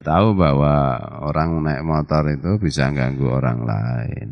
tahu bahwa orang naik motor itu bisa ganggu orang lain.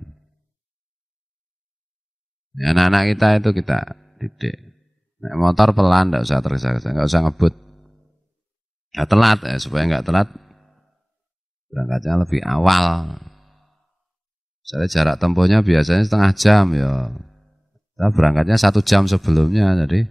Anak-anak kita itu kita didik. Naik motor pelan, tidak usah tergesa-gesa, nggak usah ngebut. Nggak telat, ya, supaya nggak telat, berangkatnya lebih awal. Saya jarak tempuhnya biasanya setengah jam ya. Kita berangkatnya satu jam sebelumnya, jadi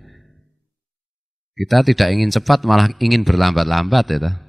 kita tidak ingin cepat, malah ingin berlambat-lambat ya.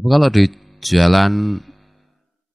Tapi kalau di jalan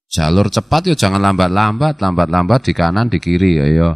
jalur cepat ya jangan lambat-lambat, lambat-lambat di kanan, di kiri ya. ya.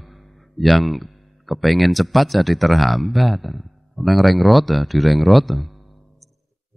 Yang kepengen cepat jadi terhambat. Neng ring road ya, di ring road. Ya.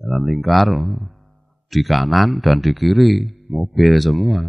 Jalan lingkar di kanan dan di kiri mobil semua.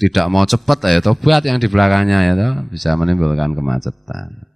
Tidak mau cepat ya tobat yang di belakangnya ya toh, bisa menimbulkan kemacetan.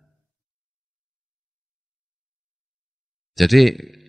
Jadi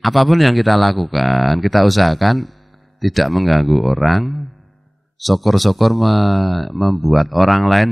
apa pun yang kita lakukan, kita usahakan tidak mengganggu orang, syukur-syukur me membuat orang lain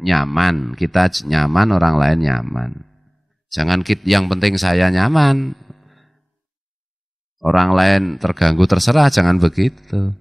nyaman, kita nyaman, orang lain nyaman. Jangan kita, yang penting saya nyaman, orang lain terganggu terserah, jangan begitu.